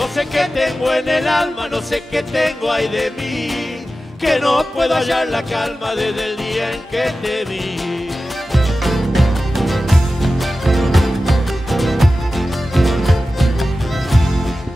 No sé qué tengo en el alma, no sé qué tengo ahí de mí, que no puedo hallar la calma desde el día en que te vi.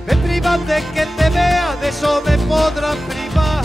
Me privan de que te vea, de eso me podrán privar.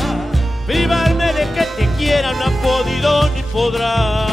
Privarme de que te quiera no ha podido ni podrá.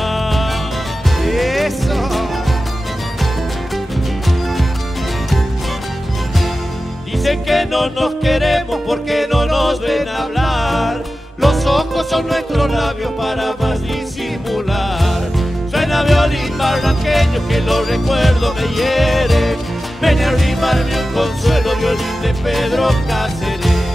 No nos queremos porque no nos ven hablar. Los ojos son nuestros labios para más disimular. Suena violín barranqueño que los recuerdos me hieren. Ven a rimarme un consuelo, violín de Pedro Cáceres.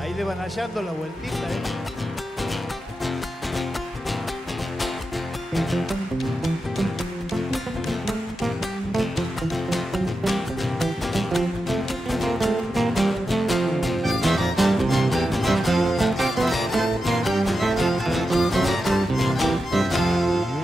Ahí le van hallando la vueltita, ¿eh?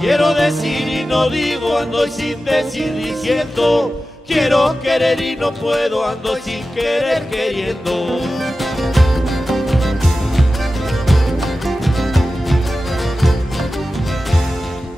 Quiero decir y no digo, ando sin decir diciendo. Quiero querer y no puedo, ando sin querer queriendo.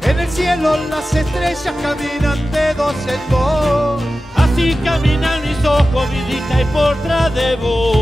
En el cielo las estrellas caminan de dos en dos. Así caminan mis ojos, vidita, y por de vos.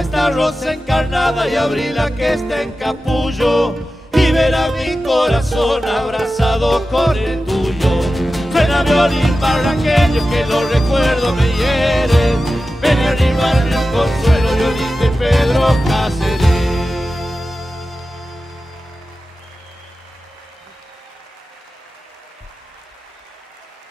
Esta rosa encarnada y abrila que está en capullo y verá mi corazón abrazado con el tuyo. Suena violín barranqueño que los recuerdos me hieren. Ven a arrimarme un consuelo,